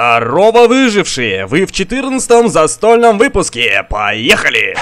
Здорово, выжившие! Вы в 14-м застольном выпуске! Поехали!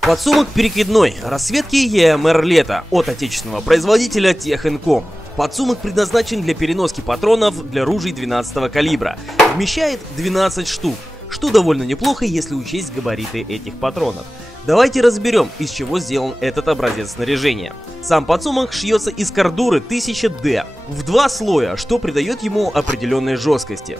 Подсумок перекидной расцветки EMR лето от отечественного производителя Техинком. Подсумок предназначен для переноски патронов для ружей 12 калибра. Вмещает 12 штук, что довольно неплохо, если учесть габариты этих патронов. Давайте разберем, из чего сделан этот образец снаряжения. Сам подсумок шьется из кордуры 1000D в два слоя, что придает ему определенной жесткости.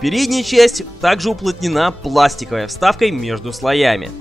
Передняя часть также уплотнена пластиковой вставкой между слоями.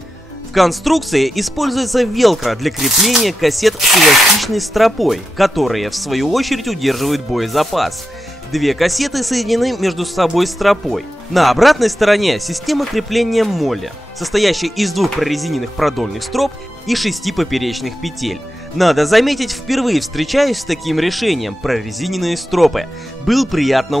В конструкции используется велкро для крепления кассет с эластичной стропой, которые в свою очередь удерживают боезапас. Две кассеты соединены между собой стропой. На обратной стороне система крепления молли, состоящая из двух прорезиненных продольных строп и шести поперечных петель. Надо заметить, впервые встречаюсь с таким решением, прорезиненные стропы. Был приятно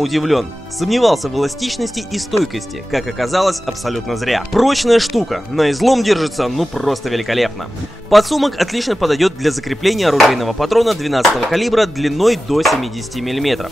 удивлен. Сомневался в эластичности и стойкости, как оказалось, абсолютно зря. Прочная штука, на излом держится, ну просто великолепно. Подсумок отлично подойдет для закрепления оружейного патрона 12 калибра длиной до 70 мм.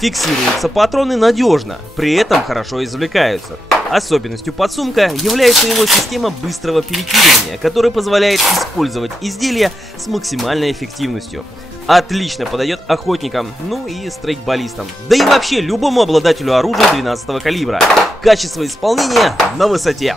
Фиксируются патроны надежно, при этом хорошо извлекаются. Особенностью подсумка является его система быстрого перекидывания, которая позволяет использовать изделия с максимальной эффективностью. Отлично подойдет охотникам, ну и стрейкболистам. Да и вообще любому обладателю оружия 12 калибра. Качество исполнения на высоте.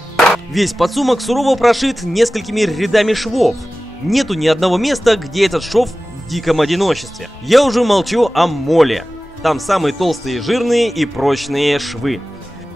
Весь подсумок сурово прошит несколькими рядами швов. Нету ни одного места, где этот шов в диком одиночестве. Я уже молчу о моле. Там самые толстые, жирные и прочные швы.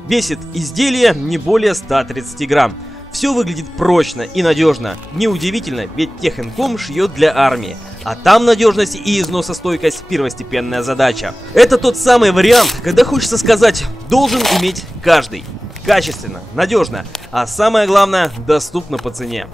Весит изделие не более 130 грамм. Все выглядит прочно и надежно. Неудивительно, ведь Техинком шьет для армии. А там надежность и износостойкость первостепенная задача. Это тот самый вариант, когда хочется сказать, должен иметь каждый. Качественно, надежно, а самое главное, доступно по цене.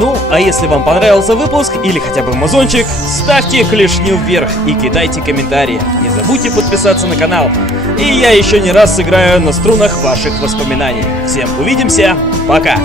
Ну, а если вам понравился выпуск или хотя бы мазончик, ставьте клешню вверх и кидайте комментарии. Не забудьте подписаться на канал. И я еще не раз сыграю на струнах ваших воспоминаний. Всем увидимся, пока!